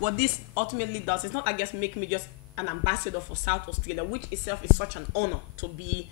what this ultimately does is not, I guess, make me just an ambassador for South Australia, which itself is such an honor to be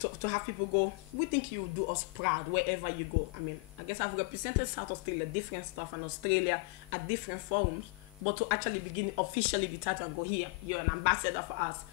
to, to have people go, we think you do us proud wherever you go. I mean, I guess I've represented South Australia, different stuff, and Australia at different forums, but to actually begin officially the title and go here, you're an ambassador for us.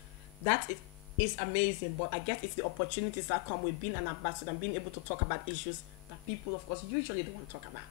That is, is amazing, but I guess it's the opportunities that come with being an ambassador and being able to talk about issues that people, of course, usually don't want to talk about.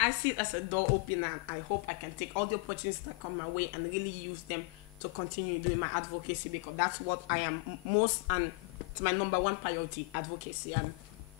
I see it as a door opener, and I hope I can take all the opportunities that come my way and really use them to continue doing my advocacy because that's what I am most and it's my number one priority advocacy. And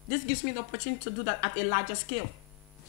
this gives me the opportunity to do that at a larger scale.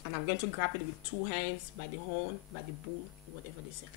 And I'm going to grab it with two hands by the horn by the bull whatever they say.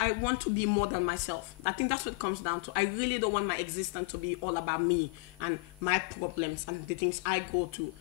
I want to be more than myself. I think that's what it comes down to. I really don't want my existence to be all about me and my problems and the things I go to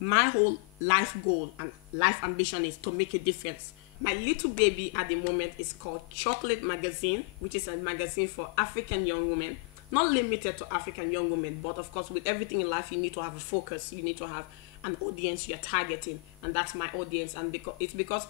my whole life goal and life ambition is to make a difference my little baby at the moment is called Chocolate Magazine, which is a magazine for African young women. Not limited to African young women, but of course, with everything in life, you need to have a focus. You need to have an audience you're targeting, and that's my audience. And because it's because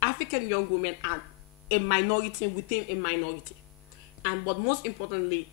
African young women are a minority within a minority, and but most importantly,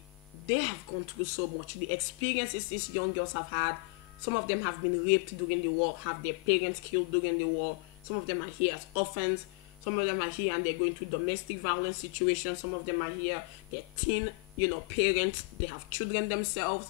they have gone through so much. The experiences these young girls have had, some of them have been raped during the war, have their parents killed during the war some of them are here as orphans. Some of them are here and they're going through domestic violence situations. Some of them are here, they're teen, you know, parents, they have children themselves.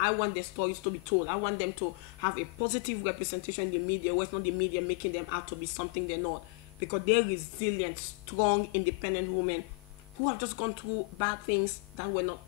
I want their stories to be told. I want them to have a positive representation in the media, where it's not the media making them out to be something they're not. Because they're resilient, strong, independent women who have just gone through bad things that were not,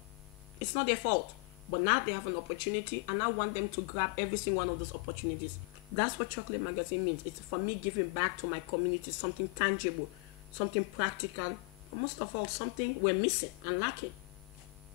it's not their fault. But now they have an opportunity, and I want them to grab every single one of those opportunities. That's what Chocolate Magazine means. It's for me giving back to my community something tangible, something practical, most of all, something we're missing and lacking.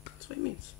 That's what it means.